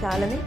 ಚಾಲನೆ.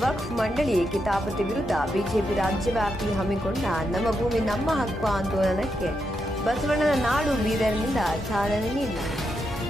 ವಕ್ಫ್ ಮಂಡಳಿ ಕಿತಾಪತಿ ವಿರುದ್ಧ ಬಿಜೆಪಿ ರಾಜ್ಯವ್ಯಾಪಿ ಹಮ್ಮಿಕೊಂಡ ನಮ್ಮ ಭೂಮಿ ನಮ್ಮ ಹಕ್ಕು ಆಂದೋಲನಕ್ಕೆ ಬಸವಣ್ಣನ ನಾಡು ಬೀದರ್ನಿಂದ ಚಾಲನೆ ನೀಡಿದೆ.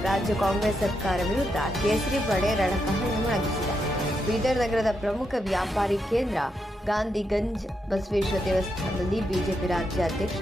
ರಾಜ್ಯ ಕಾಂಗ್ರೆಸ್ ಸರ್ಕಾರ ವಿರುದ್ಧ ಕೇಸರಿ ಪಡೆ ರಣಕಹಳೆ ಮೊಳಗಿಸಿದೆ ಬೀದರ್ ನಗರದ ಪ್ರಮುಖ ವ್ಯಾಪಾರಿ ಕೇಂದ್ರ ಗಾಂಧಿಗಂಜ್ ಬಸವೇಶ್ವರ ದೇವಸ್ಥಾನದಲ್ಲಿ ಬಿಜೆಪಿ ರಾಜ್ಯಾಧ್ಯಕ್ಷ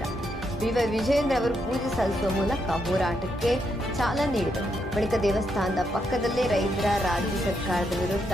ಬಿವೈ ವಿಜಯೇಂದ್ರ ಅವರು ಪೂಜೆ ಸಲ್ಲಿಸುವ ಮೂಲಕ ಹೋರಾಟಕ್ಕೆ ಚಾಲನೆ ನೀಡಿದರು. ಬಳಿಕ ದೇವಸ್ಥಾನದ ಪಕ್ಕದಲ್ಲೇ ರೈತರ ರಾಜ್ಯ ಸರ್ಕಾರದ ವಿರುದ್ಧ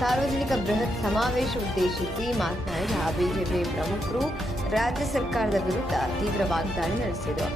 ಸಾರ್ವಜನಿಕ ಬೃಹತ್ ಸಮಾವೇಶ ಉದ್ದೇಶಿಸಿ ಮಾತನಾಡಿದ ಬಿಜೆಪಿ ಪ್ರಮುಖರು ರಾಜ್ಯ ಸರ್ಕಾರದ ವಿರುದ್ಧ ತೀವ್ರ ವಾಗ್ದಾಳಿ ನಡೆಸಿದರು.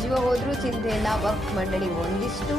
ಜೀವ ಹೋದರೂ ಚಿಂತೆ ವಕ್ಫ್ ಮಂಡಳಿ ಒಂದಿಷ್ಟು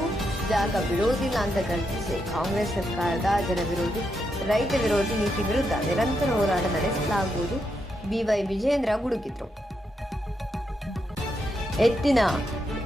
ಜಾಗ ಬಿಡೋದಿಲ್ಲ ಅಂತ ಗರ್ಜಿಸಿ ಕಾಂಗ್ರೆಸ್ ಸರ್ಕಾರದ ಜನ ವಿರೋಧಿ, ರೈತ ವಿರೋಧಿ ನೀತಿ ವಿರುದ್ಧ ನಿರಂತರ ಹೋರಾಟ ನಡೆಸಲಾಗುವುದು. ಬಿವೈ ವಿಜೇಂದ್ರ ಗುಡುಕಿದ್ರು ಎತ್ತಿನ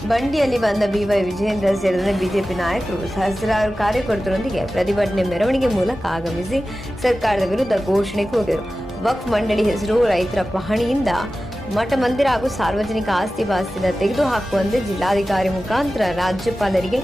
ಬಂಡಿಯಲ್ಲಿ ಬಂದ ಬಿವೈ ವಿಜಯೇಂದ್ರ ಸೇರಿದಂತೆ ಬಿಜೆಪಿ ನಾಯಕರು ಸಹಸ್ರಾರು ಕಾರ್ಯಕರ್ತರೊಂದಿಗೆ ಪ್ರತಿಭಟನೆ ಮೆರವಣಿಗೆ ಮೂಲಕ ಆಗಮಿಸಿ ಸರ್ಕಾರದ ವಿರುದ್ಧ ಘೋಷಣೆ ಕೂಗಿದರು. ವಕ್ ಮಂಡಳಿ ಹೆಸರು ರೈತರ ಪಹಣಿಯಿಂದ ಮಠ ಮಂದಿರ ಹಾಗೂ ಸಾರ್ವಜನಿಕ ಆಸ್ತಿ ಪಾಸ್ತಿನ ತೆಗೆದುಹಾಕುವಂತೆ ಜಿಲ್ಲಾಧಿಕಾರಿ ಮುಖಾಂತರ ರಾಜ್ಯಪಾಲರಿಗೆ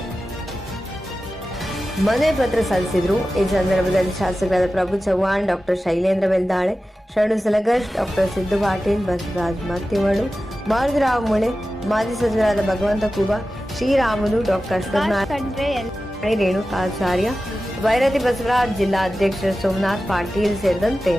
ಮನೆ ಪತ್ರ ಸಲ್ಲಿಸಿದ್ರು. ಈ ಸಂದರ್ಭದಲ್ಲಿ ಶಾಸಕರಾದ ಪ್ರಭು ಚವ್ಹಾಣ್, ಡಾಕ್ಟರ್ ಶೈಲೇಂದ್ರ ಬೆಲ್ದಾಳೆ ಶರಣು ಸಲಗರ್ ಡಾಕ್ಟರ್ ಸಿದ್ದು ಪಾಟೀಲ್ ಬಸವರಾಜ್ ಮತ್ತಿಮಳು ಮಾರುತಿರಾವ್ ಮುಳೆ ಮಾಜಿ ಸಚಿವರಾದ ಭಗವಂತ ಕುಬಾ ಶ್ರೀರಾಮುಲು ಡಾಕ್ಟರ್ ಅಶ್ವತ್ಥನಾರಾಯಣ ರೇಣುಕಾಚಾರ್ಯ ಭೈರತಿ ಬಸವರಾಜ್ ಜಿಲ್ಲಾಧ್ಯಕ್ಷ ಸೋಮನಾಥ್ ಪಾಟೀಲ್ ಸೇರಿದಂತೆ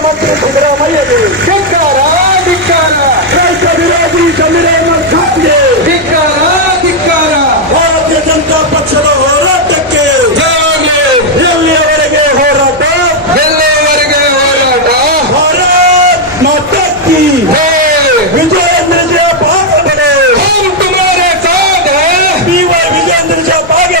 विजयेंद्र जी आप आगे बढ़ो हम तुम्हारे साथ हैं। पीवाई विजयेंद्र जी आप आगे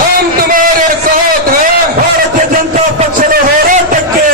हम तुम्हारे साथ हैं। भारतीय जनता पक्ष ने होरा तक के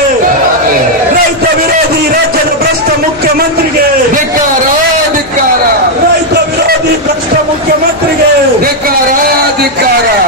रैत तो विरोधी राज्य भ्रष्ट मुख्यमंत्री के। धिकारा धिकारा। रैत तो विरोधी भ्रष्ट मुख्यमंत्री के। धिकारा धिकारा।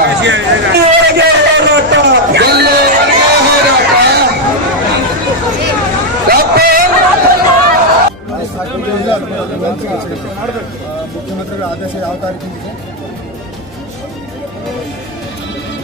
ಮುಖ್ಯಮಂತ್ರಿಗಳ ಆದೇಶ ಯಾವ ತಾರೀಕಿಗೆ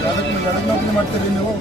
ಅದಕ್ಕೆ ಗಡಕ್ ನೌಕರಿ ಮಾಡ್ತೀರಿ ನೀವು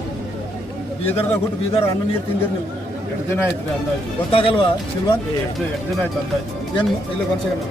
ಬೀದರ್ದಾಗ ಹುಟ್ಟು ಬೀದರ್ ಅನ್ನ ನೀರು ತಿಂದಿರಿ ನೀವು ಎರಡು ದಿನ ಆಯ್ತು ಅಂದಾಜು ಗೊತ್ತಾಗಲ್ವಾ ಶಿಲ್ವಾನ್ ಎರಡು ಎರಡು ದಿನ ಆಯ್ತು ಅಂದಾಜು ಏನು ಇಲ್ಲ ಒಂದು ಸೆಕೆಂಡ್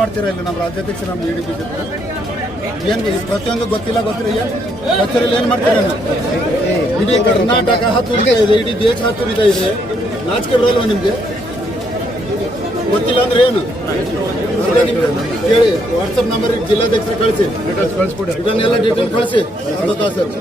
ಮಾಡ್ತೀರಾ ಇಲ್ಲಿ ನಮ್ಮ ರಾಜ್ಯಾಧ್ಯಕ್ಷ ನಮ್ಮ ಇಡಿ ಬಿಜೆಪಿ ಏನು ಪ್ರತಿಯೊಂದು ಗೊತ್ತಿಲ್ಲ ಗೊತ್ತಿಲ್ಲ ಏನು ಗೊತ್ತಿರಲ್ಲ ಏನು ಮಾಡ್ತೀರ? ಇಡೀ ಕರ್ನಾಟಕ ಹತ್ತೂರಿಗೆ ಇದೆ ಇಡೀ ದೇಶ ಹತ್ತೂರಿದೆ ಇದೆ ಇದೆ ನಾಚಿಕೆ ಬರಲ್ವಾ ನಿಮಗೆ ಗೊತ್ತಿಲ್ಲ ಅಂದ್ರೆ ಏನು? ಕೇಳಿ ವಾಟ್ಸಪ್ ನಂಬರ್ ಜಿಲ್ಲಾಧ್ಯಕ್ಷರು ಕಳಿಸಿ. ಇದನ್ನೆಲ್ಲ ಡೀಟೇಲ್ ಕಳಿಸಿ. ಸರ್